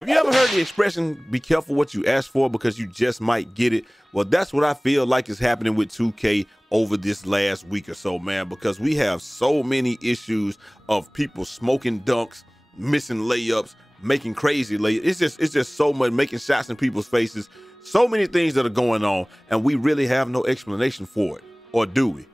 Have you ever heard the expression, be careful what you ask for because you just might get it? Well, that's what I feel like is happening with 2K over this last week or so, man, because we have so many issues of people smoking dunks, missing layups, making crazy layups. It's just, it's just so much making shots in people's faces. So many things that are going on, and we really have no explanation for it. Or do we?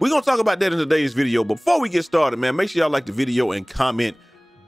We're gonna talk about that in today's video. Before we get started, man, make sure y'all like the video and comment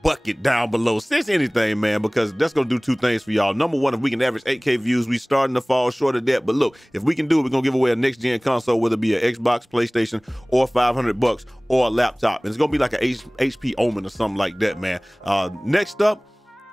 bucket down below. Since anything, man, because that's gonna do two things for y'all. Number one, if we can average 8K views, we starting to fall short of that. But look, if we can do it, we're gonna give away a next gen console, whether it be an Xbox, PlayStation, or 500 bucks, or a laptop. And it's gonna be like a HP Omen or something like that, man. Uh, next up,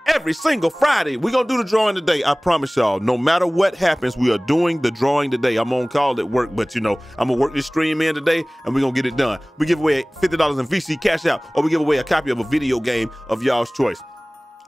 every single Friday. We're gonna do the drawing today. I promise y'all. No matter what happens, we are doing the drawing today. I'm on call at work, but you know, I'm gonna work this stream in today and we're gonna get it done. We give away $50 in VC cash out, or we give away a copy of a video game of y'all's choice.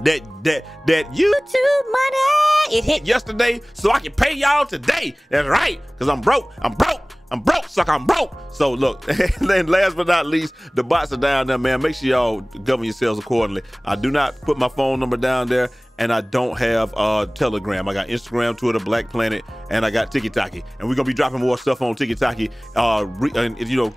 That that that YouTube money it hit yesterday, so I can pay y'all today. That's right, because I'm broke. I'm broke. I'm broke, suck, I'm broke. So look, and then last but not least, the bots are down there, man. Make sure y'all govern yourselves accordingly. I do not put my phone number down there, and I don't have uh Telegram. I got Instagram, Twitter, Black Planet, and I got TikTok. And we're gonna be dropping more stuff on TikTok, uh, and, you know,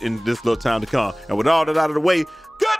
in this little time to come. And with all that out of the way, good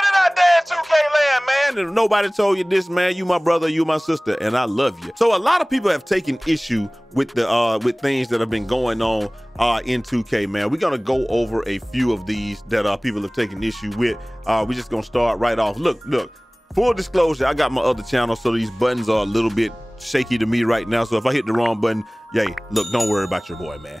there, 2K land, man. If nobody told you this, man, you my brother, you my sister, and I love you. So a lot of people have taken issue with the uh with things that have been going on uh in 2K, man. We're gonna go over a few of these that uh people have taken issue with. Uh we're just gonna start right off. Look, look, full disclosure, I got my other channel, so these buttons are a little bit shaky to me right now. So if I hit the wrong button, yay, look, don't worry about your boy, man.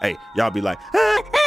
Hey, y'all be like,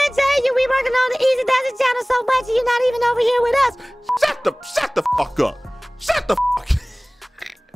I tell you, we working on the Easy It channel so much, you're not even over here with us. Shut the, shut the fuck up. Shut the fuck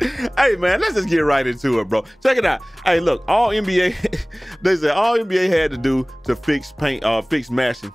hey man, let's just get right into it, bro. Check it out. Hey, look, all NBA they said all NBA had to do to fix paint, uh, fix mashing,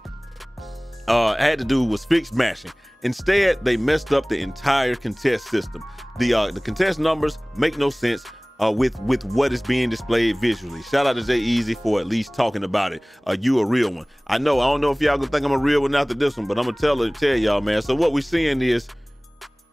uh, had to do was fix mashing. Instead, they messed up the entire contest system. The uh, the contest numbers make no sense. Uh, with with what is being displayed visually. Shout out to Jai Eazy for at least talking about it. Uh, you a real one. I know. I don't know if y'all gonna think I'm a real one after this one, but I'm gonna tell tell y'all, man. So what we're seeing is,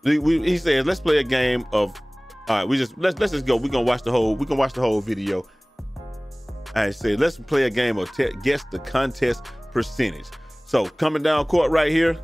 we, we, he says, let's play a game of all right, we just let's let's just go. We're gonna watch the whole. We can watch the whole video. I say let's play a game of guess the contest percentage. So coming down court right here,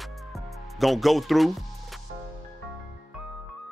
gonna go through.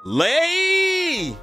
Lay.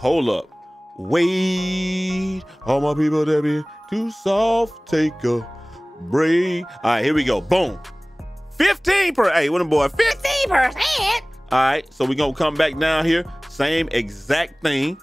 Hold up. Wait. All my people that be too soft. Take a break. All right, here we go. Boom. 15 per. Hey, what a boy. 15 percent. All right, so we're gonna come back down here. Same exact thing.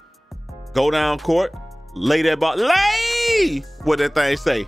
Go down court, lay that ball. Lay! What that thing say?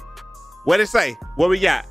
What it say? What we got?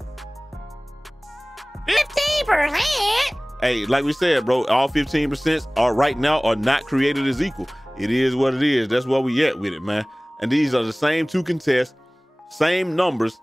15%. Hey, like we said, bro, all 15% are right now are not created as equal. It is what it is. That's where we at with it, man. And these are the same two contests, same numbers,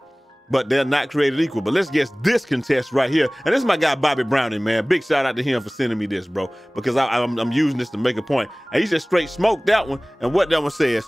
but they're not created equal. But let's guess this contest right here. And this is my guy, Bobby Browning, man. Big shout out to him for sending me this, bro, because I, am I'm, I'm using this to make a point. And he just straight smoked that one. And what that one says,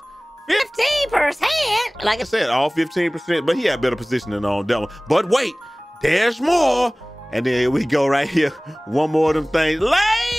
15%. Like I said, all 15%, but he had better positioning on that one. But wait, there's more. And then we go right here. One more of them things. Lay!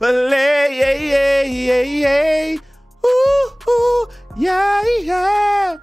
Yeah, yeah, yeah, yeah. Ooh, ooh, yeah, yeah.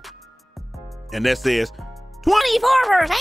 And that says 24%.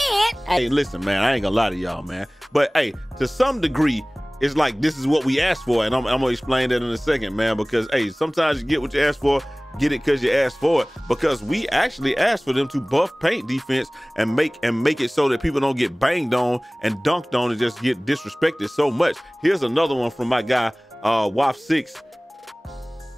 Hey, listen, man, I ain't gonna lie to y'all, man. But hey, to some degree, it's like this is what we asked for, and I'm, I'm, gonna explain that in a second, man. Because hey, sometimes you get what you ask for, get it because you asked for it. Because we actually asked for them to buff paint defense and make and make it so that people don't get banged on and dunked on and just get disrespected so much. Here's another one from my guy, uh, WAF Six.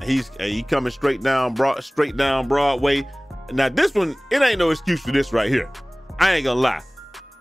He's he coming straight down, broad, straight down Broadway. Now this one, it ain't no excuse for this right here. I ain't gonna lie.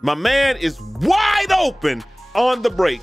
My man is wide open on the break.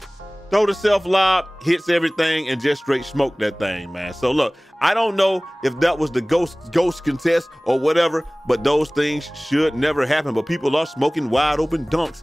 Throw the self lob, hits everything, and just straight smoke that thing, man. So look, I don't know if that was the ghost ghost contest or whatever, but those things should never happen. But people are smoking wide open dunks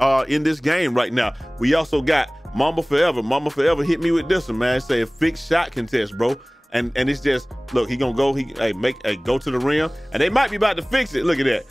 uh, in this game right now. We also got Mama Forever. Mama Forever hit me with this one, man. Say a fixed shot contest, bro and and it's just look, he gonna go, he hey make hey, go to the rim, and they might be about to fix it. Look at that.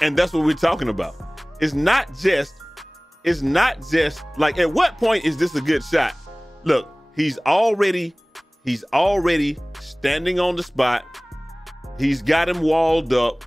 And that's what we're talking about. It's not just, it's not just like at what point is this a good shot? look, he's already he's already standing on the spot. He's got him walled up.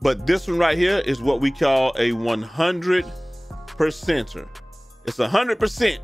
But this one right here is what we call a 100 percenter. It's a hundred percent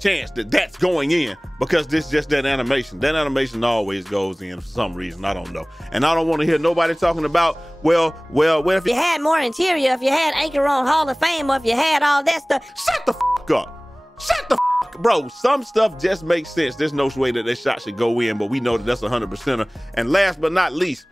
chance that that's going in because this just that animation. That animation always goes in for some reason. I don't know. And I don't want to hear nobody talking about, well, well, well, if you had more interior, if you had Anchor on Hall of Fame, or if you had all that stuff. Shut the fuck up. Shut the fuck Bro, some stuff just makes sense. There's no way that that shot should go in, but we know that that's a 100%er. And last but not least,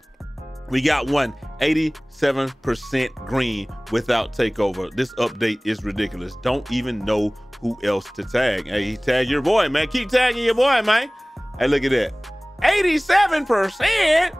we got one 87% green without takeover. This update is ridiculous. Don't even know who else to tag. Hey, tag your boy, man. Keep tagging your boy, man. Hey, look at that. 87%.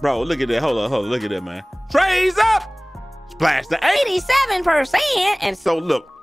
Bro, look at that. Hold on, hold on. Look at that, man. Trey's up. Splash the 87%. And so, look,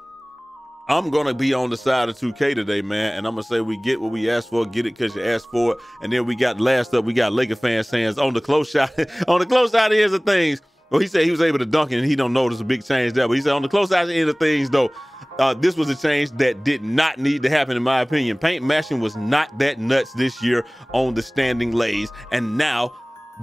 I'm gonna be on the side of 2K today, man, and I'm gonna say we get what we asked for, get it because you asked for it. And then we got last up, we got Laker fans saying on the close shot, on the close side here's the things. Well, he said he was able to dunk it and he don't notice a big change there. But he said on the close side end of things, though, uh, this was a change that did not need to happen, in my opinion. Paint mashing was not that nuts this year on the standing lays, and now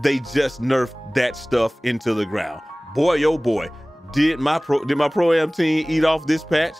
they just nerfed that stuff into the ground. Boy, oh boy, did my pro did my pro am team eat off this patch?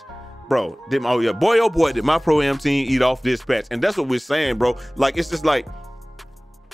Bro, did my oh yeah, boy oh boy, did my pro am team eat off this patch? And that's what we're saying, bro. Like it's just like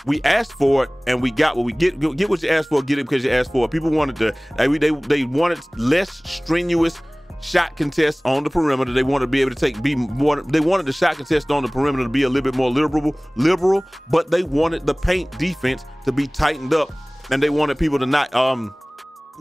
we asked for it and we got what we get. Get what you asked for, get it because you asked for it. People wanted to, they they, they wanted less strenuous shot contests on the perimeter. They wanted to be able to take be more. They wanted the shot contest on the perimeter to be a little bit more liberal, liberal. But they wanted the paint defense to be tightened up, and they wanted people to not um.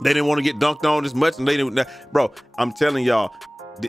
They didn't want to get dunked on as much, and they didn't. Bro, I'm telling y'all,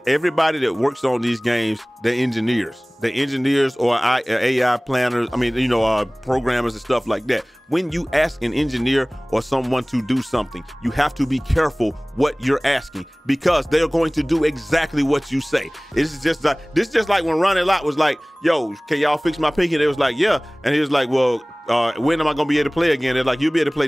everybody that works on these games, they're engineers. They're engineers or AI planners. I mean, you know, uh, programmers and stuff like that. When you ask an engineer or someone to do something, you have to be careful what you're asking because they're going to do exactly what you say. This is just like this is just like when Ronnie Lott was like, "Yo, can y'all fix my pinky?" They was like, "Yeah," and he was like, "Well." Uh, when am I gonna be able to play again? They're like, you'll be able to play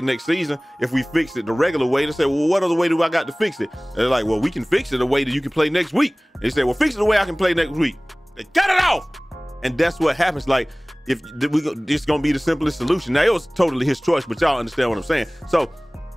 next season if we fix it the regular way. They say, well, what other way do I got to fix it? they're like, well, we can fix it the way that you can play next week. They say, well, fix it the way I can play next week. They cut it off, and that's what happens. Like, if we, it's gonna be the simplest solution. Now it was totally his choice, but y'all understand what I'm saying. So,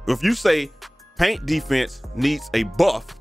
if you say paint defense needs a buff,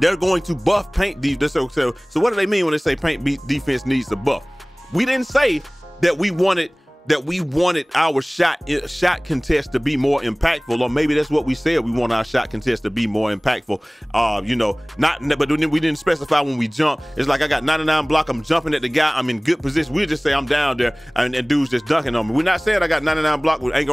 they're going to buff paint defense. So, so, so what do they mean when they say paint defense needs a buff? We didn't say that we wanted that we wanted our shot eh, shot contest to be more impactful, or maybe that's what we said. We want our shot contest to be more impactful. Uh, you know, not but we didn't specify when we jump. It's like I got 99 block. I'm jumping at the guy. I'm in good position. We just say I'm down there, and, and dudes just dunking on me. We're not saying I got 99 block with Anchor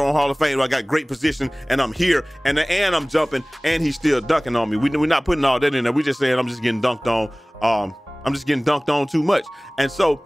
on Hall of Fame. I got great position, and I'm here, and and I'm jumping, and he's still dunking on me. We, we're not putting all that in there. We're just saying I'm just getting dunked on. Um, I'm just getting dunked on too much, and so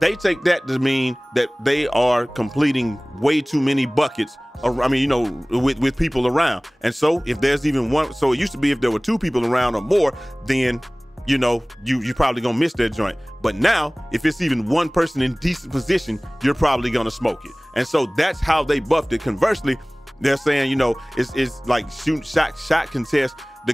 they take that to mean that they are completing way too many buckets. I mean, you know, with, with people around. And so if there's even one, so it used to be if there were two people around or more, then you know, you you probably gonna miss that joint. But now, if it's even one person in decent position, you're probably gonna smoke it. And so that's how they buffed it. Conversely, they're saying, you know, it's it's like shoot shot shot contest the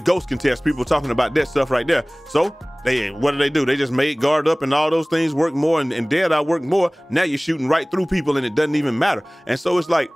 ghost contest. People talking about that stuff right there. So they what do they do? They just made guard up and all those things work more and, and Deadeye work more. Now you're shooting right through people and it doesn't even matter. And so it's like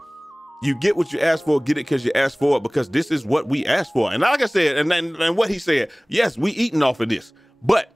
you get what you asked for, get it because you asked for it because this is what we asked for. And like I said, and, and, and what he said, yes, we eating off of this, but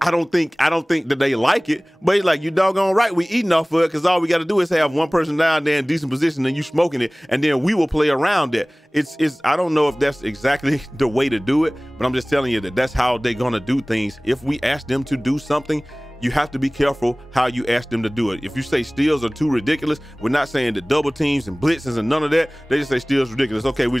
I don't think I don't think that they like it, but he's like, you doggone right, we eating off of it because all we got to do is have one person down there in decent position and you smoking it, and then we will play around it. It's it's I don't know if that's exactly the way to do it, but I'm just telling you that that's how they're gonna do things. If we ask them to do something, you have to be careful how you ask them to do it. If you say steals are too ridiculous, we're not saying the double teams and blitzes and none of that. They just say steals ridiculous. Okay, we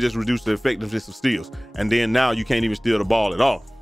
just reduce the effectiveness of steals, and then now you can't even steal the ball at all.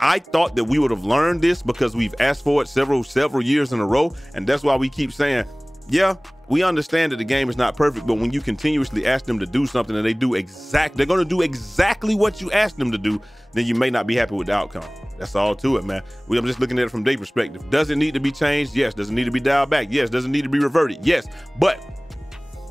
I thought that we would have learned this because we've asked for it several several years in a row, and that's why we keep saying, yeah, we understand that the game is not perfect, but when you continuously ask them to do something and they do exact, they're going to do exactly what you ask them to do, then you may not be happy with the outcome. That's all to it, man. We, I'm just looking at it from their perspective. Does it need to be changed? Yes. Does it need to be dialed back? Yes. Does it need to be reverted? Yes. But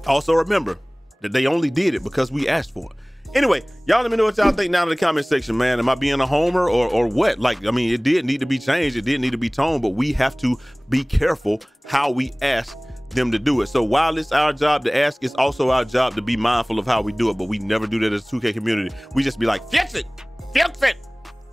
also remember that they only did it because we asked for it. Anyway, y'all let me know what y'all think down in the comment section, man. Am I being a homer or or what? Like, I mean, it did need to be changed. It did need to be toned, but we have to be careful how we ask them to do it. So while it's our job to ask, it's also our job to be mindful of how we do it. But we never do that as a 2K community. We just be like, fix it, fix it,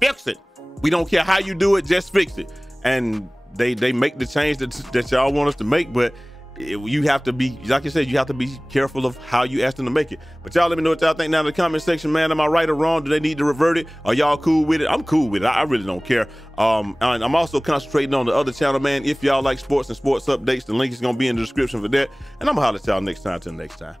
fix it. We don't care how you do it, just fix it. And they they make the change that, that y'all want us to make, but it, you have to be, like I said, you have to be careful of how you ask them to make it. But y'all let me know what y'all think down in the comment section, man. Am I right or wrong? Do they need to revert it? Are y'all cool with it? I'm cool with it. I, I really don't care. Um, and I'm also concentrating on the other channel, man. If y'all like sports and sports updates, the link is gonna be in the description for that. And I'm gonna holler at y'all next time. Till next time.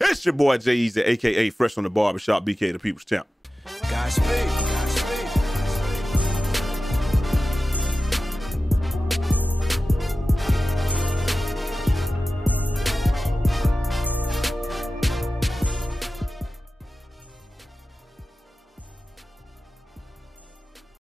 It's your boy Jai Eazy, aka Fresh on the Barbershop, BK the People's Champ. Godspeed.